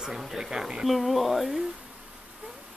sempre i cani. Lo vuoi?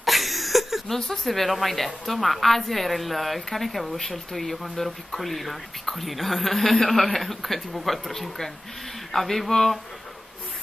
Non so se ve l'ho mai detto, ma Asia era il, il cane che avevo scelto io quando ero piccolina. Piccolina, vabbè, tipo 4-5 anni. Avevo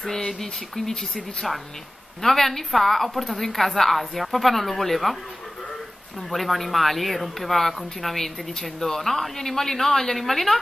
15-16 anni. 9 anni fa ho portato in casa Asia. Papà non lo voleva, non voleva animali, rompeva continuamente dicendo no, gli animali no, gli animali no.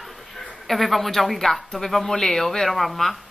E avevamo già un gatto, avevamo Leo, vero mamma?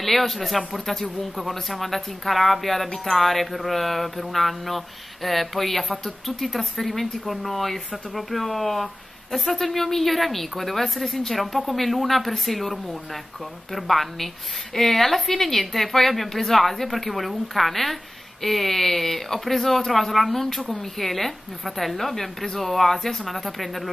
Leo ce lo siamo portati ovunque quando siamo andati in Calabria ad abitare per, per un anno, eh, poi ha fatto tutti i trasferimenti con noi, è stato proprio... È stato il mio migliore amico, devo essere sincera, un po' come Luna per Sailor Moon, ecco, per Bunny. E alla fine niente, poi abbiamo preso Asia perché volevo un cane e ho, preso, ho trovato l'annuncio con Michele, mio fratello, abbiamo preso Asia, sono andata a prenderlo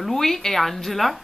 lui e Angela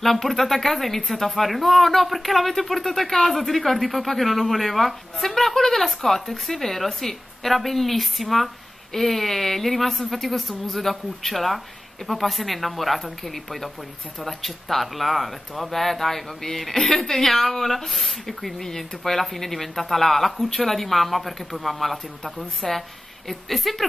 l'hanno portata a casa e ha iniziato a fare no, no, perché l'avete portata a casa? Ti ricordi papà che non lo voleva? Sembra quello della Scottex, è vero, sì, era bellissima e gli è rimasto infatti questo muso da cucciola e papà se n'è innamorato anche lì, poi dopo ha iniziato ad accettarla, ha detto vabbè dai va bene, teniamola e quindi niente, poi alla fine è diventata la, la cucciola di mamma perché poi mamma l'ha tenuta con sé è, sempre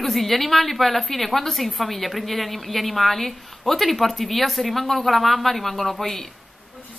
così, gli animali poi alla fine, quando sei in famiglia, prendi gli, anim- gli animali, o te li porti via, se rimangono con la mamma, rimangono poi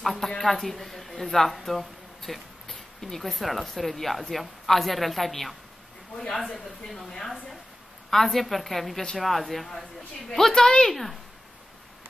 attaccati. Esatto, sì. Quindi questa era la storia di Asia. Asia in realtà è mia. E poi Asia perché non è Asia? Asia perché mi piaceva Asia. Asia. Putolina!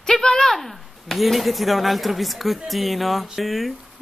Tipalana! Vieni che ti do un altro biscottino.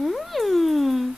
Mm.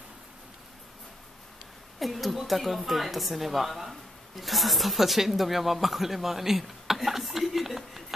È tutta contenta, se ne va. Cosa sta facendo mia mamma con le mani? Eh sì,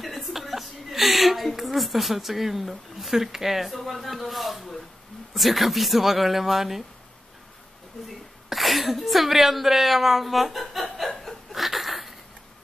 le sopracciglia Cosa sta facendo? Perché? Sto guardando Roswell. Si è capito ma con le mani? Così. Sembri Andrea, mamma.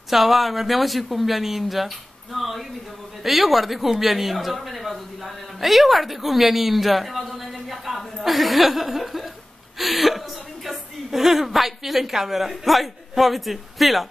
Ciao, va, guardiamoci Cumbia Ninja. No, io mi devo vedere. E io guardo i Cumbia Ninja. Ninja. Allora me ne vado di là nella mia E io guardo i Cumbia Ninja. Me ne vado nella mia camera. sono in castigo. Vai, fila in camera. Vai, muoviti, fila.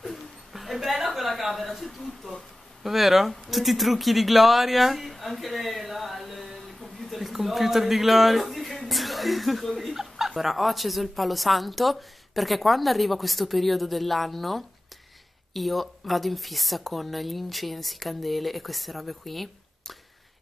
È bella quella camera, c'è tutto. Vero? Tutti i trucchi di Gloria. Sì, anche le, la, le, le computer Il di computer di Gloria. Gloria. Ora ho acceso il palo santo perché quando arriva questo periodo dell'anno io vado in fissa con gli incensi, candele e queste robe qui.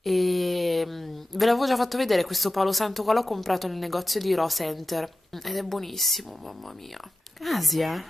E mm, ve l'avevo già fatto vedere questo palo santo qua l'ho comprato nel negozio di Raw Center ed è buonissimo, mamma mia. Asia,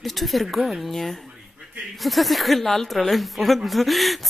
le tue vergogne. Guardate quell'altro là in fondo. Zin,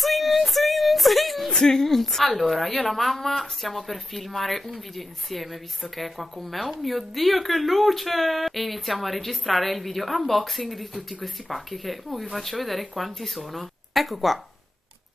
zin, zin, allora, io e la mamma stiamo per filmare un video insieme, visto che è qua con me. Oh mio Dio, che luce! E iniziamo a registrare il video unboxing di tutti questi pacchi che oh, vi faccio vedere quanti sono. Ecco qua.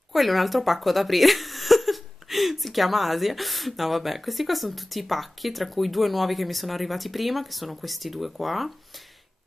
Quello è un altro pacco da aprire. si chiama Asia. No, vabbè, questi qua sono tutti i pacchi, tra cui due nuovi che mi sono arrivati prima, che sono questi due qua.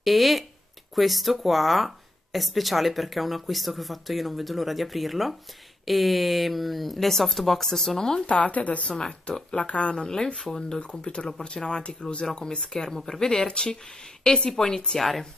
E questo qua è speciale perché è un acquisto che ho fatto io, non vedo l'ora di aprirlo. E mm, le softbox sono montate, adesso metto la Canon là in fondo, il computer lo porto in avanti che lo userò come schermo per vederci e si può iniziare.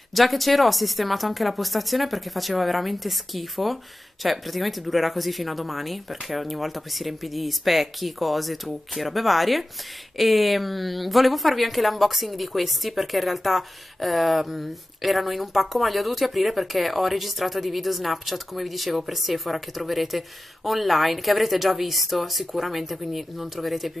Già che c'ero ho sistemato anche la postazione perché faceva veramente schifo, cioè praticamente durerà così fino a domani perché ogni volta poi si riempie di specchi, cose, trucchi robe varie. E um, volevo farvi anche l'unboxing di questi perché in realtà um, erano in un pacco ma li ho dovuti aprire perché ho registrato dei video Snapchat come vi dicevo per Sephora che troverete online, che avrete già visto sicuramente quindi non troverete più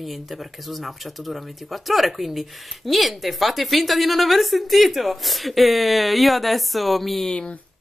niente perché su Snapchat dura 24 ore quindi niente, fate finta di non aver sentito. E io adesso mi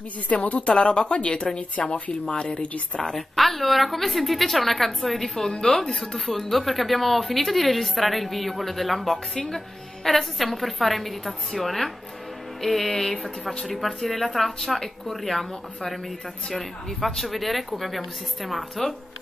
mi sistemo tutta la roba qua dietro e iniziamo a filmare e registrare. Allora, come sentite c'è una canzone di fondo, di sottofondo, perché abbiamo finito di registrare il video, quello dell'unboxing, e adesso stiamo per fare meditazione. E infatti faccio ripartire la traccia e corriamo a fare meditazione. Vi faccio vedere come abbiamo sistemato.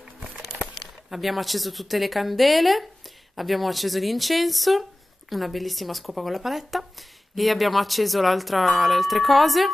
Abbiamo acceso tutte le candele, abbiamo acceso l'incenso, una bellissima scopa con la paletta, e abbiamo acceso le altre cose.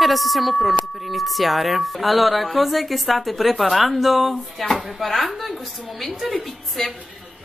E adesso siamo pronti per iniziare. Allora, cos'è che state preparando? Stiamo preparando in questo momento le pizze.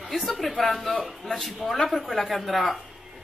Io sto preparando la cipolla per quella che andrà.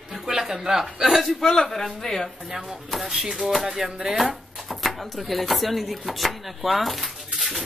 Per quella che andrà. La cipolla per Andrea. Tagliamo la scigola di Andrea. Altro che lezioni di cucina qua.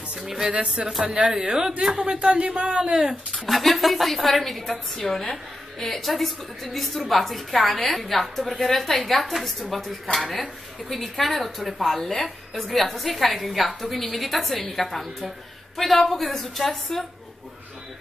se mi vedessero tagliare, oddio come tagli male. Abbiamo finito di fare meditazione E ci ha dis- disturbato il cane, il gatto, perché in realtà il gatto ha disturbato il cane e quindi il cane ha rotto le palle e ho sgridato sia il cane che il gatto, quindi meditazione mica tanto. Poi dopo cosa è successo?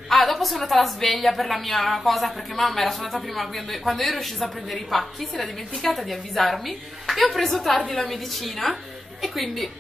Ah, dopo sono andata alla sveglia per la mia cosa perché mamma era suonata prima quando io ero scesa a prendere i pacchi, si era dimenticata di avvisarmi e ho preso tardi la medicina e quindi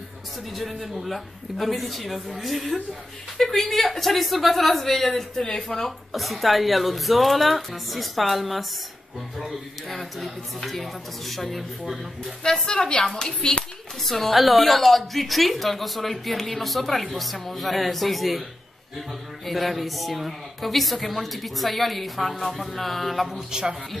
sto digerendo nulla. La medicina sto digerendo. E quindi ci ha disturbato la sveglia del telefono. Si taglia lo zola, si spalmas. E metto dei pezzettini, tanto si scioglie in forno. Adesso abbiamo i fichi che sono Allora- biologici. Tolgo solo il pirlino sopra, li possiamo usare Eh, così. così. Bravissima. Che ho visto che molti pizzaioli li fanno con eh, la buccia, il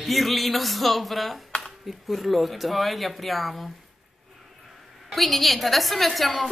pirlino sopra Il e purlotto. poi li apriamo. Quindi niente, adesso mettiamo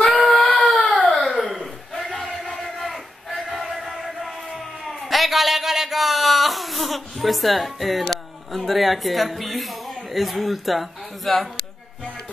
Ego, ego, ego! Questa è la Andrea che Scarpini. esulta. Esatto.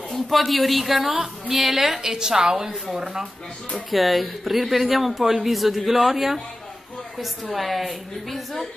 Un po' di origano, miele e ciao in forno. Ok, riprendiamo un po' il viso di Gloria. Questo è il viso.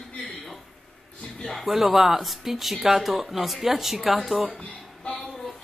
Quello va spiccicato, no, spiaccicato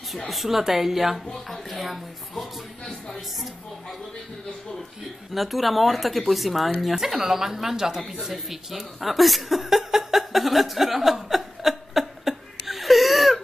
su- sulla teglia. Apriamo i fichi. Natura morta che poi si mangia. Sai che non l'ho man- mangiata pizza e fichi? Ah, pens- Natura morta.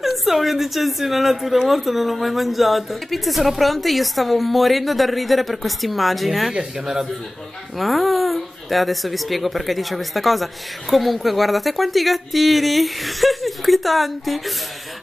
Pensavo che dicessi una natura morta, non l'ho mai mangiata. Le pizze sono pronte, io stavo morendo dal ridere per questa immagine. figlia si chiamerà Azzurro. Ah, adesso vi spiego perché dice questa cosa. Comunque, guardate quanti gattini inquietanti.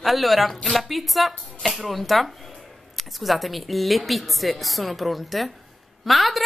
Allora, la pizza è pronta. Scusatemi, le pizze sono pronte. Madre!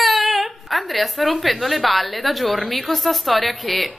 Andrea sta rompendo le balle da giorni con sta storia che.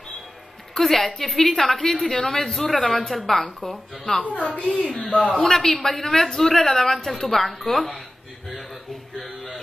Cos'è? Ti è finita una cliente di nome Azzurra davanti al banco? No. Una bimba! Una bimba di nome Azzurra era davanti al tuo banco?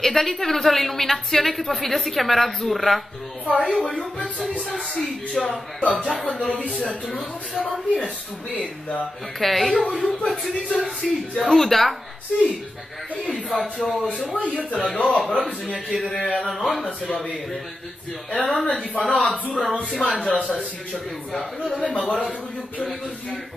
E da lì ti è venuta l'illuminazione che tua figlia si chiamerà Azzurra. Fa, io voglio un pezzo di salsiccia! No, già quando l'ho vista ho detto, ma questa bambina è stupenda! Ok. Ma io voglio un pezzo di salsiccia! Cruda? Sì! E io gli faccio, se vuoi io te la do, però bisogna chiedere alla nonna se va bene. E la nonna gli fa, no, azzurra non si mangia la salsiccia cruda. Allora lei mi ha guardato con gli occhiali così.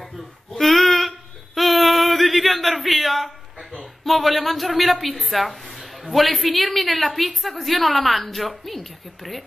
devi di andare via. Ma vuole mangiarmi la pizza. Vuole finirmi nella pizza così io non la mangio. Minchia, che pre.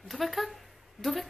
Dov'è ca... Dov'è?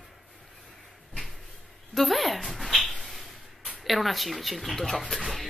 Dov'è? Era una civici in tutto ciò.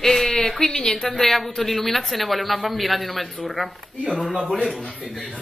E quindi niente, Andrea ha avuto l'illuminazione e vuole una bambina di nome Azzurra. Io non la volevo una femmina.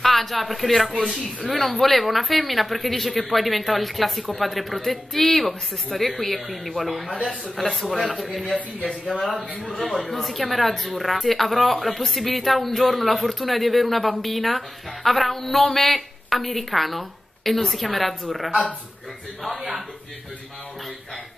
Ah già, perché lui era con... Lui non voleva una femmina perché dice che poi diventa il classico padre protettivo, queste storie qui, e quindi vuole un... Adesso Adesso vuole una scoperto che femmina. mia figlia si chiamerà azzurra, voglio Non una si chiamerà Azzurra. Se avrò la possibilità un giorno, la fortuna di avere una bambina, avrà un nome americano e non si chiamerà Azzurra. azzurra.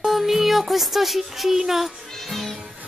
Oh mio, questo ciccino.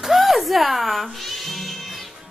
Cosa?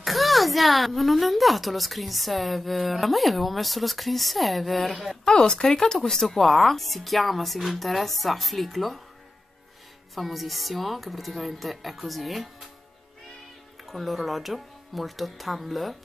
Cosa? Ma non è andato lo screensaver. Ormai avevo messo lo screensaver. Avevo scaricato questo qua. Si chiama, se vi interessa, Flicklo. Famosissimo, che praticamente è così. Con l'orologio. Molto Tumblr.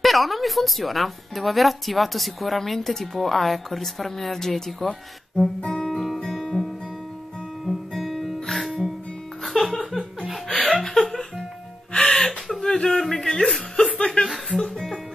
Però non mi funziona. Devo aver attivato sicuramente tipo... Ah, ecco, il risparmio energetico. Giorni che gli sono sta canzone.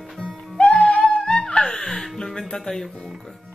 L'ho inventata io comunque.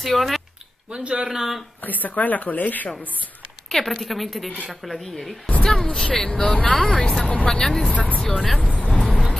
Colazione. Buongiorno. Questa qua è la Collations, che è praticamente identica a quella di ieri. Stiamo uscendo, mia mamma mi sta accompagnando in stazione,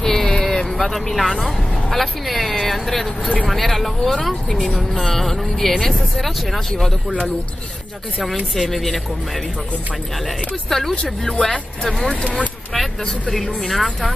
che vado a Milano. Alla fine Andrea ha dovuto rimanere al lavoro, quindi non, non viene. Stasera a cena ci vado con la Lu. Già che siamo insieme viene con me, vi accompagna lei. Questa luce bluette, molto molto fredda, super illuminata.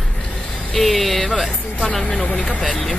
E vabbè, si intanna almeno con i capelli.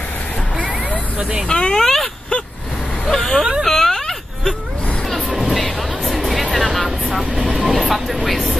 Va bene. Sono sul treno, non sentirete una mazza. Il fatto è questo.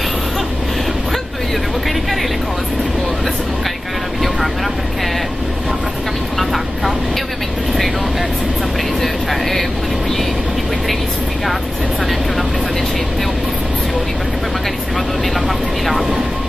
Quando io devo caricare le cose, tipo adesso devo caricare la videocamera perché ha praticamente una tacca e ovviamente il treno è senza prese, cioè è uno di, quegli, di quei treni sfigati senza neanche una presa decente o che funzioni, perché poi magari se vado nella parte di là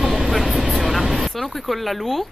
comunque non funziona. Sono qui con la Lu.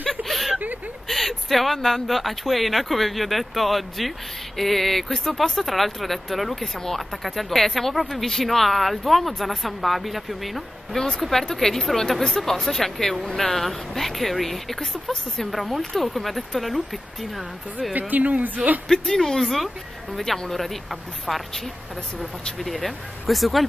Stiamo andando a Chuena come vi ho detto oggi e questo posto tra l'altro ho detto alla Lu che siamo attaccati al Duomo Eh, siamo proprio vicino al Duomo, zona San Babila più o meno abbiamo scoperto che di fronte a questo posto c'è anche un uh, bakery e questo posto sembra molto come ha detto la Lu pettinato vero? Pettinuso. pettinoso. Non vediamo l'ora di abbuffarci, adesso ve lo faccio vedere. Questo qua è il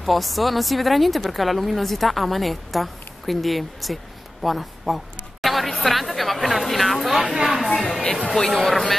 posto, non si vedrà niente perché ha la luminosità a manetta, quindi sì, buono, wow. Siamo al ristorante, abbiamo appena ordinato, è tipo enorme,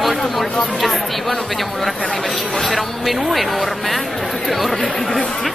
molto molto suggestivo, non vediamo l'ora che arriva il cibo. C'era un menù enorme, cioè tutto enorme qui dentro,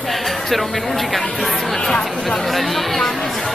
c'era un menù gigantissimo, infatti non vedo l'ora di,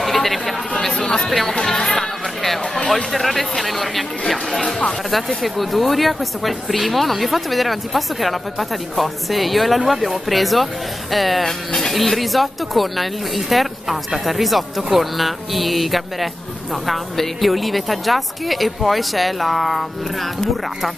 di vedere i piatti come sono, speriamo come ci stanno perché ho, ho il terrore siano enormi anche i piatti. Guardate che goduria, questo qua è il primo, non vi ho fatto vedere l'antipasto che era la peppata di cozze, io e la Lu abbiamo preso ehm, il risotto con il, il ter- no, aspetta, il risotto con i gamberetti, no gamberi, le olive taggiasche e poi c'è la burrata,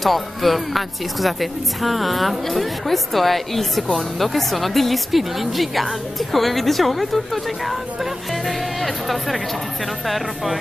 top, anzi scusate, zap. Questo è il secondo che sono degli spiedini giganti, come vi dicevo, è tutto gigante. È tutta la sera che c'è Tiziano Ferro poi.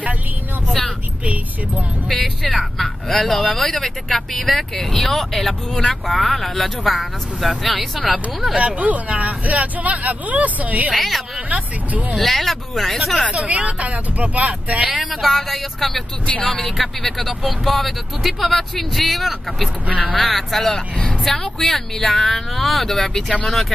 Gallino di pesce buono. pesce là, ma allora voi dovete capire che io e la Bruna qua, la, la Giovanna scusate, no io sono la Bruna la, La Giovanna. Bruna, la Giovanna, la Bruna sono io. Lei la Bruna. Sei tu. Lei la Bruna, io Ma sono la questo vino ti Giovanna. ha dato proprio a te. Eh ma guarda io scambio tutti i Cioè. nomi di capive che dopo un po' vedo tutti i povacci in giro, non capisco più una mazza. Allora, siamo qui a Milano, dove abitiamo noi che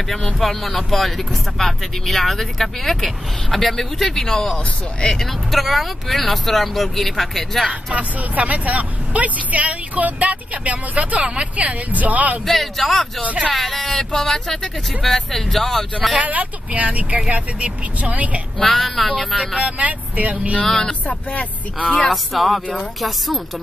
abbiamo un po' il monopolio di questa parte di Milano, dovete capire che abbiamo bevuto il vino rosso e non trovavamo più il nostro Lamborghini parcheggiato. Ma assolutamente no. Poi ci siamo ricordati che abbiamo usato la macchina del Giorgio. Del Giorgio, Cioè. cioè le povacciate che ci presta il Giorgio. Ma Tra l'altro piena di cagate dei piccioni che Mamma mia, mamma. per me sterminio. No, no. sapessi chi Ah, ha la assunto? storia. Chi ha assunto il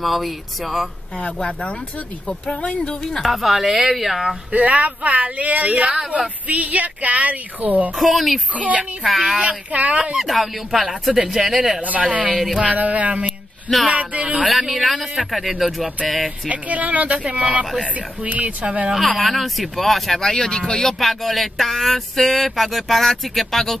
Maurizio? Eh, guarda, non te lo dico, prova a indovinare. La Valeria. La Valeria La con figlia a carico. Con i figli Con a i figli a carico. carico. Come dargli un palazzo del genere alla Valeria? Eh, guarda, veramente. No, no, no, la. Milano sta cadendo giù a pezzi. È che l'hanno data in mano a questi Valeria. qui, cioè veramente. No, ma non si può, cioè, ma io dico, io pago le tasse, pago i palazzi che pago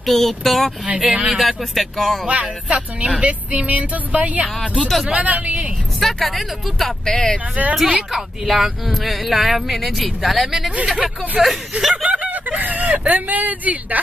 tutto e Esatto. mi dai queste cose. Guarda, è stato un Eh. investimento sbagliato. Ah, tutto sbagliato. Sta cadendo tutto a pezzi. Ti ricordi la, mm, la Menegilda? La Menegilda che ha comprato. La Menegilda,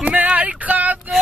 me la ricordo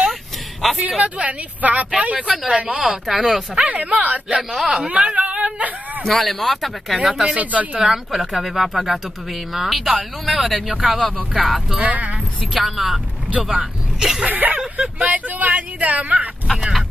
Ascolta. fino a due anni fa. Poi, e poi quando l'è morta, non lo sapevo. Ah, l'è morta? L'è morta. Madonna! No, l'è morta perché è andata sotto al tram, quello che aveva pagato prima. Ti do il numero del mio caro avvocato, Ah. si chiama Giovanni. Ma è Giovanni della macchina.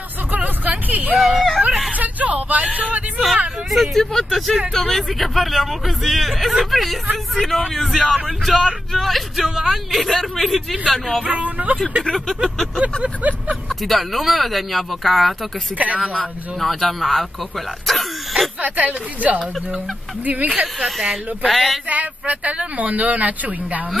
Conosco anch'io. Guarda che c'è il Giova, il Giova di Milano. Sono tipo 800 mesi che parliamo così e sempre gli stessi nomi usiamo, il Giorgio, il Giovanni, l'Ermenegilda nuovo. Bruno. Il Bruno. Ti do il numero del mio avvocato che si Che chiama... No, Gianmarco, quell'altro. È il fratello di Giorgio. Dimmi che è il fratello, perché Eh. se è il fratello del mondo è una chewing gum.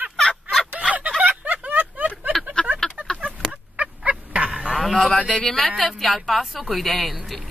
Allora, devi metterti al passo coi denti.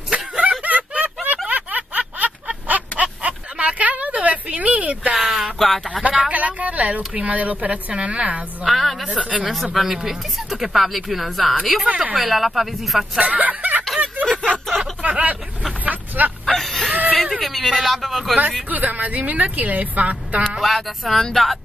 Ma la Carla dov'è finita? Guarda, la Ma Carla- perché la Carla ero prima dell'operazione al naso. Ah, adesso, eh, adesso parli più. Ti sento che parli più nasale. Io ho fatto Eh. quella, la pavesi facciale. Senti che mi viene Ma così. scusa, ma dimmi da chi l'hai fatta? Guarda, sono andata.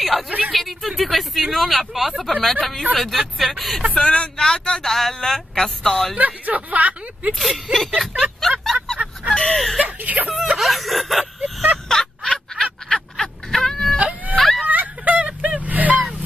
Quindi oggi mi chiedi tutti questi nomi apposta per mettermi in soggezione. Sono andata dal Castolli. Giovanni.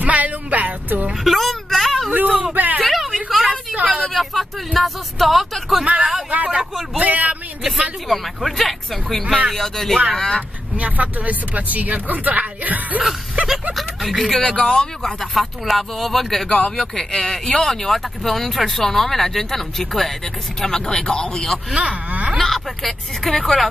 Ma è l'Umberto. L'Umberto! L'Umberto, Te lo ricordi quando mi ha fatto il naso storto al contrario, guarda, quello col buco? veramente, Mi ma sentivo lui- Michael Jackson qui in Ma periodo lì. guarda, eh. mi ha fatto le sopracciglia al contrario. Il Gregorio, guarda, ha fatto un lavoro il Gregorio che eh, io ogni volta che pronuncio il suo nome la gente non ci crede che si chiama Gregorio. No? No, perché si scrive con la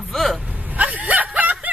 V.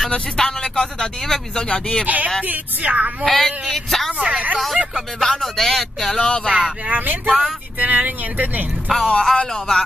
Quando ci stanno le cose da dire bisogna dirle. E eh. diciamo. E diciamo cioè, le cose come vanno dette, allora. Cioè, veramente Qua- tenere niente dentro. Oh, allora,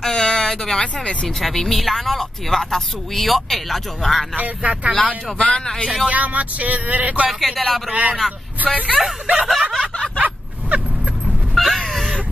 eh, dobbiamo essere sinceri, Milano l'ho tirata su io e la Giovanna. Esattamente. La Giovanna e Cioè, io... Andiamo a cedere Quel che della Bruna. Quel che...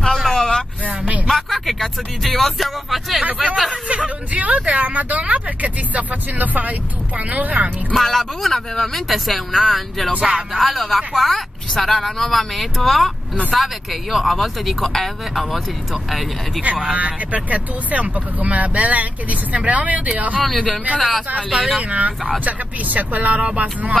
allora... Veramente. Ma qua che cazzo di giro stiamo facendo? Ma stiamo facendo un giro della Madonna perché ti sto facendo fare il tuo panoramico. Ma la Bruna veramente sei un angelo, Cioè, guarda. Allora, eh. qua ci sarà la nuova metro. Notate che io a volte dico R, a volte dico, eh, dico Eh, R. è perché tu sei un po' come la Belen che dice sempre oh mio dio Oh mio Dio, mi cade la dato spallina." Esatto. cioè capisci quella roba snob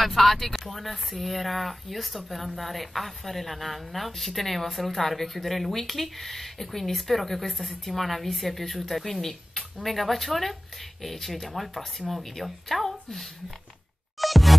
enfatica. Buonasera, io sto per andare a fare la nanna. Ci tenevo a salutarvi, a chiudere il weekly e quindi spero che questa settimana vi sia piaciuta. Quindi un mega bacione e ci vediamo al prossimo video. Ciao!